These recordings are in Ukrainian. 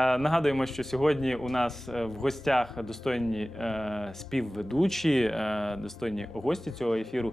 Е, Нагадуємо, що сьогодні у нас е, в гостях достойні е, співведучі, достойні гості цього ефіру.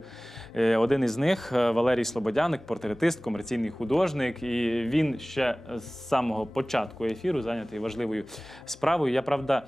Один із них Валерій Слободяник, портретист, комерційний художник. І він ще з самого початку ефіру зайнятий важливою справою. Я правда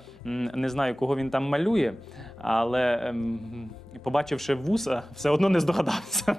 не знаю, кого він там малює, але ем, побачивши вуса, все одно не здогадався.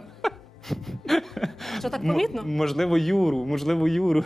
Що так помітно? можливо, Юру, можливо, Юру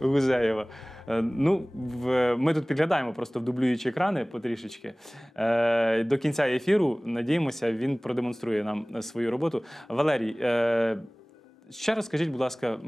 Гузеєва. Е, Ну, в, ми тут підглядаємо просто в дублюючі екрани потрішечки. Е, до кінця ефіру, надіємося, він продемонструє нам свою роботу. Валерій, е, ще розкажіть, будь ласка,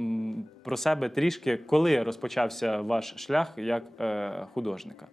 про себе трішки, коли розпочався ваш шлях як художника?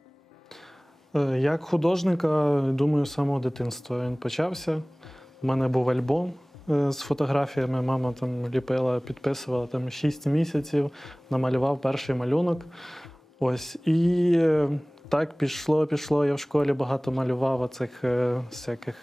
Як художника, думаю, з самого дитинства він почався. У мене був альбом з фотографіями. Мама там ліпила, підписувала там 6 місяців, намалював перший малюнок. Ось. І е, так пішло, пішло. Я в школі багато малював оцих е, всяких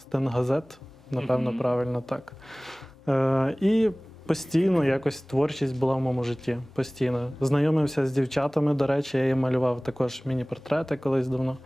стенгазет, напевно, Мгм. правильно так. Е, І постійно якось творчість була в моєму житті. Постійно. Знайомився з дівчатами, до речі, я їм малював також міні-портрети колись давно.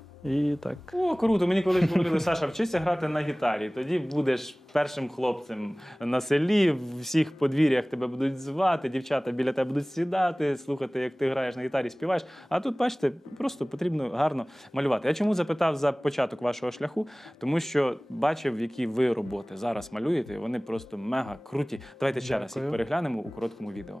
І так. О, круто! Мені колись говорили, Саша, вчися грати на гітарі. Тоді будеш першим хлопцем на селі, в всіх подвір'ях тебе будуть звати, дівчата біля тебе будуть сідати, слухати, як ти граєш на гітарі, співаєш. А тут, бачите, просто потрібно гарно малювати. Я чому запитав за початок вашого шляху? Тому що бачив, які ви роботи зараз малюєте. Вони просто мега круті. Давайте ще раз їх переглянемо у короткому відео.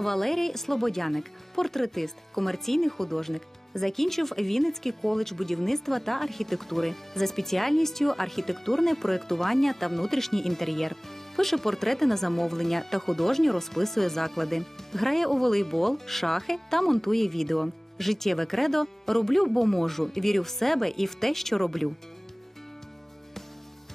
Валерій Слободяник, портретист, комерційний художник. Закінчив Вінницький коледж будівництва та архітектури за спеціальністю архітектурне проєктування та внутрішній інтер'єр. Пише портрети на замовлення та художньо розписує заклади. Грає у волейбол, шахи та монтує відео. Життєве кредо роблю, бо можу. Вірю в себе і в те, що роблю.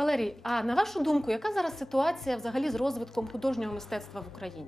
Валерій, а на вашу думку, яка зараз ситуація взагалі з розвитком художнього мистецтва в Україні?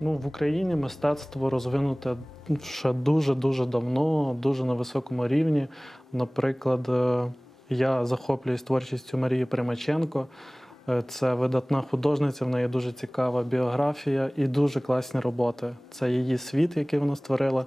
Ну, в Україні мистецтво розвинуте ще дуже-дуже давно, дуже на високому рівні. Наприклад, е, я захоплююсь творчістю Марії Примаченко. Е, Це видатна художниця, в неї дуже цікава біографія і дуже класні роботи. Це її світ, який вона створила.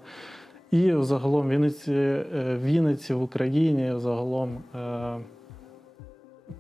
І загалом Вінниці, е, Вінниці в Україні, загалом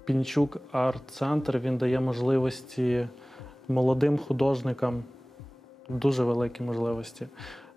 Пінчук арт-центр він дає можливості молодим художникам дуже великі можливості.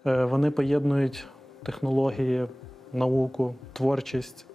Е, Вони поєднують технології, науку, творчість,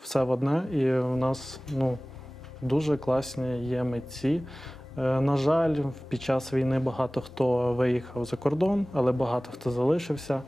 все в одне. І у нас ну, дуже класні є митці. Е, На жаль, під час війни багато хто виїхав за кордон, але багато хто залишився.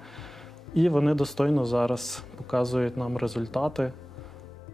І вони достойно зараз показують нам результати.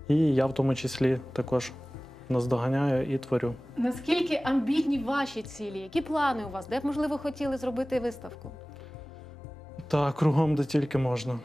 І я в тому числі також наздоганяю і творю. Наскільки амбітні ваші цілі? Які плани у вас? Де б, можливо, хотіли зробити виставку? Та кругом, де тільки можна.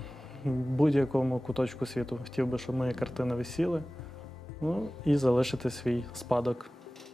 В будь-якому куточку світу. Хотів би, щоб мої картини висіли. Ну і залишити свій спадок.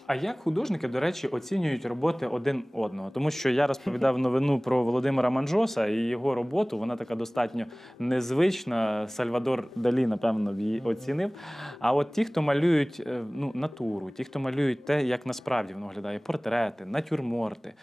А як художники, до речі, оцінюють роботи один одного? Тому що я розповідав новину про Володимира Манжоса і його роботу. Вона така достатньо незвична. Сальвадор Далі, напевно, її оцінив. А от ті, хто малюють е, ну, натуру, ті, хто малюють те, як насправді воно виглядає, портрети, натюрморти,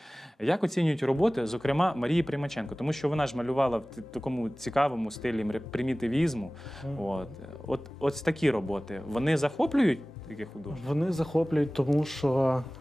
як оцінюють роботи, зокрема Марії Примаченко, тому що вона ж малювала в такому цікавому стилі примітивізму. От, от, от такі роботи вони захоплюють таких художників? Вони захоплюють, тому що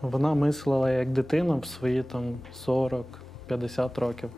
вона мислила як дитина в свої там 40-50 років.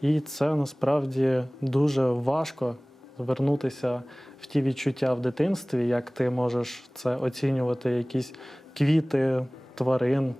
І це насправді дуже важко звернутися в ті відчуття в дитинстві, як ти можеш це оцінювати, якісь квіти, тварин.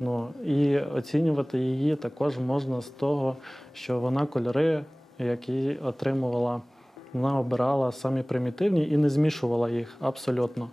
Ну, і оцінювати її також можна з того, що вона кольори, які отримувала, вона обирала самі примітивні і не змішувала їх абсолютно.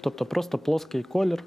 Тобто просто плоский колір.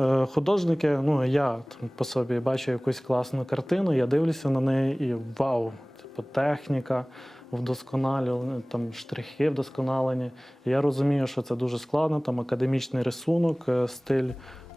Е, Художники, ну я там, по собі бачу якусь класну картину, я дивлюся на неї і вау! Типу техніка вдосконалена, там штрихи вдосконалені. Я розумію, що це дуже складно, там академічний рисунок, е, стиль,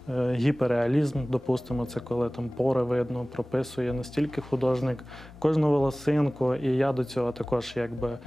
е, гіперреалізм, допустимо, це коли там пори видно, прописує настільки художник кожну волосинку, і я до цього також якби.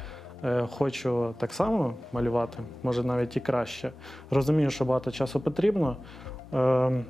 Хочу так само малювати, може навіть і краще. Розумію, що багато часу потрібно. Ем,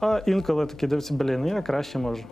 А інколи такі дивиться, блін, я краще можу.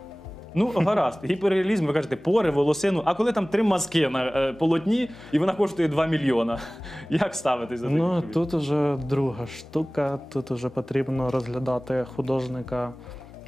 Ну, гаразд, гіперреалізм, ви кажете, пори, волосину, а коли там три маски на е, полотні, і вона коштує 2 мільйона. Як ставитись таких Ну речей? тут уже друга штука. Тут уже потрібно розглядати художника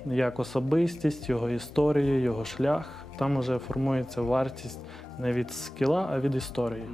як особистість, його історію, його шлях. Там уже формується вартість не від скіла, а від історії.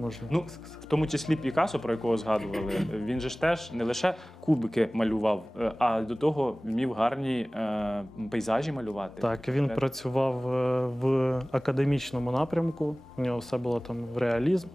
Можна Ну, так сказати. в тому числі Пікасо, про якого згадували, він же ж теж не лише кубики малював, е, а до того вмів гарні е, пейзажі малювати. Так, він Е, працював е, в академічному напрямку, у нього все було там в реалізм.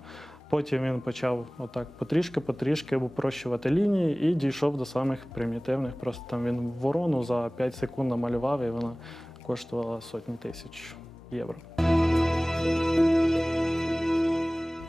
Потім він почав отак потрішки-потрішки упрощувати лінії і дійшов до самих примітивних. Просто там він ворону за 5 секунд намалював, і вона коштувала сотні тисяч євро.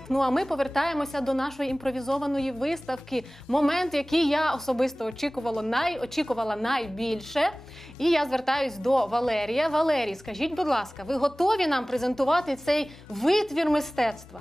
Ну а ми повертаємося до нашої імпровізованої виставки. Момент, який я особисто очікувала, най, очікувала найбільше. І я звертаюсь до Валерія. Валерій, скажіть, будь ласка, ви готові нам презентувати цей витвір мистецтва?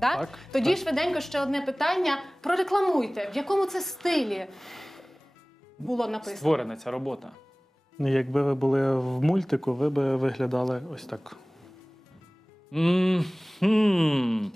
Так? Так, Тоді так. швиденько ще одне питання. Прорекламуйте, в якому це стилі було написано? Створена ця робота. Ну, Якби ви були в мультику, ви би виглядали ось так. М-хм.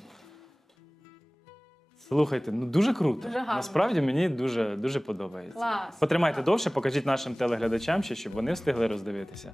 Слухайте, ну дуже круто. Дуже гарно. Насправді мені дуже, дуже подобається. Клас. Потримайте довше, покажіть нашим телеглядачам ще, щоб вони встигли роздивитися.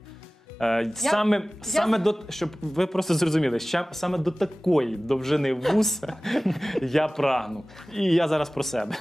Е, саме, саме до щоб ви просто зрозуміли, що саме до такої довжини вус я прагну. І я зараз про себе.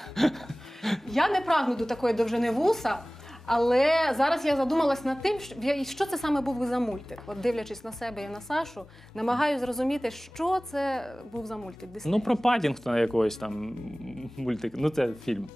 Я не прагну до такої довжини вуса, але зараз я задумалась над тим, що, це саме був за мультик. От дивлячись на себе і на Сашу, намагаюся зрозуміти, що це був за мультик. Дисней. Ну, про Падінгтона якогось там мультик. Ну, це фільм.